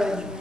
encouragement.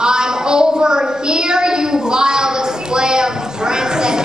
I'm over here, you vile display of drinks and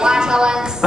flatulence.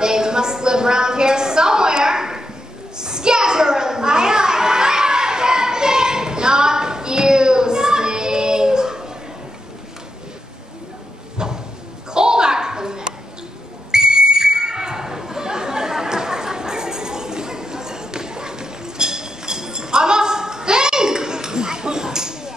they must live around here somewhere.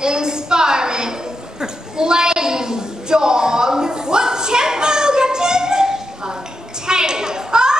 inspiring, flame dog. What tempo, Captain? Uh, A tango. Oh,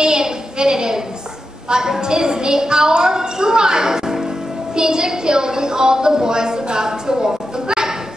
me infinitives, but tis the hour to run. Peter killed and all the boys about to walk the plank.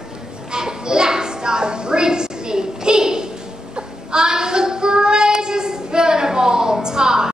At last I've reached the peak. I'm the greatest villain of all time.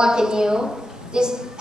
Did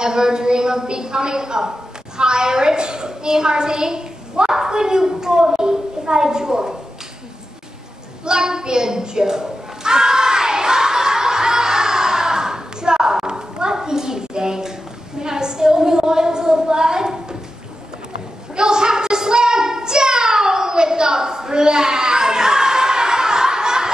ever dream of becoming a pirate, me hearty? What will you call me if I join? Blackbeard Joe. John,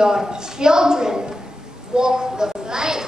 your children walk the plank.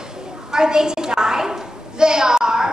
Are they to die? They are.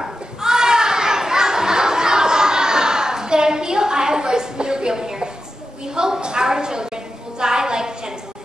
Then feel I have words from your real parents. We hope our children will die like gentlemen.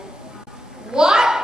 Whatever.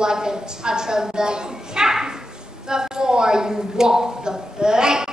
Like a touch of the cat before you walk the plank?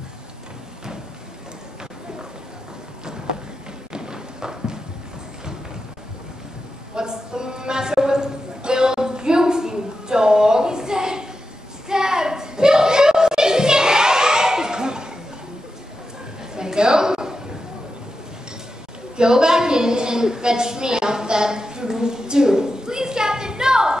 Go back in and fetch me out that doodle-doo. Please, Captain, no.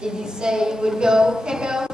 Did you say you would go, Cecco?